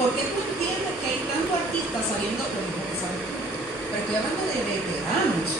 ¿Por qué tú entiendes que hay tantos artistas saliendo lo mismo que? Pero estoy hablando de veteranos.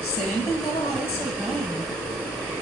Se ven tentados a eso y caen.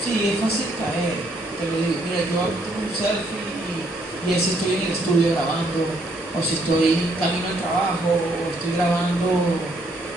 Sí, es fácil caer, te lo digo. Mira, yo hago un selfie y, y si estoy en el estudio grabando, o si estoy camino al trabajo, o estoy grabando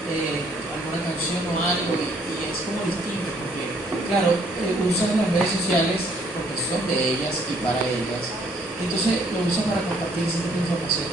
eh, alguna canción o algo, y, y es como distinto, porque, claro, eh, usan las redes sociales porque son de ellas y para ellas, entonces lo usan para compartir ese tipo de información.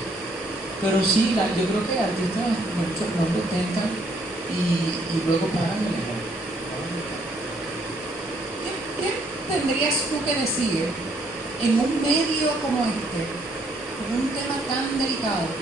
Pero sí, yo creo que artistas muchos no lo tentan y, luego pagan el error. ¿Qué, tendrías tú que decir en un medio como este, con un tema tan delicado,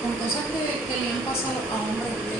con cosas que, le han pasado a hombres de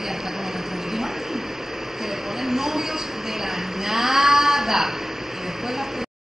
y hasta con el que le ponen novios de la nada?